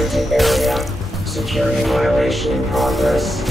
restricted area. Security violation in progress.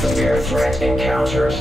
Severe threat encountered.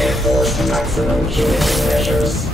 Enforce maximum security measures.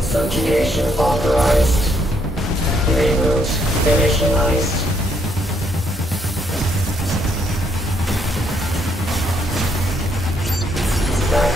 Subjugation authorized. Reroute initialized.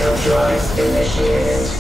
Drives initiated.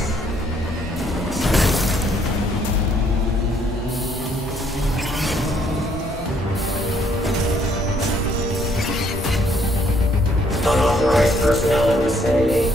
Unauthorized personnel in vicinity.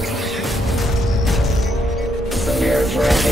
Severe threat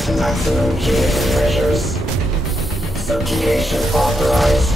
Enforce maximum Unity measures. Subjugation authorized.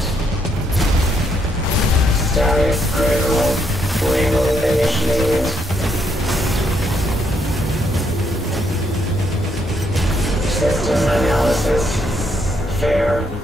Status critical. Label initiated. System analysis. Fair.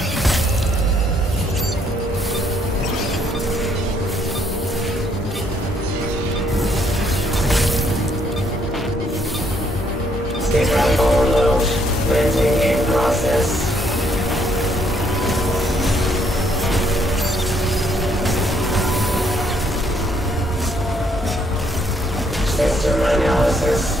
Analysis.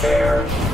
Fair.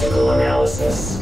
Tactical analysis.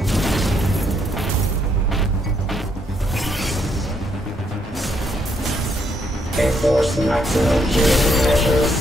Enforce maximum Unity measures.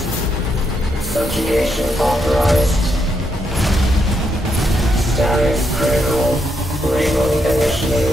Subjugation authorized. Status critical. Label initiated.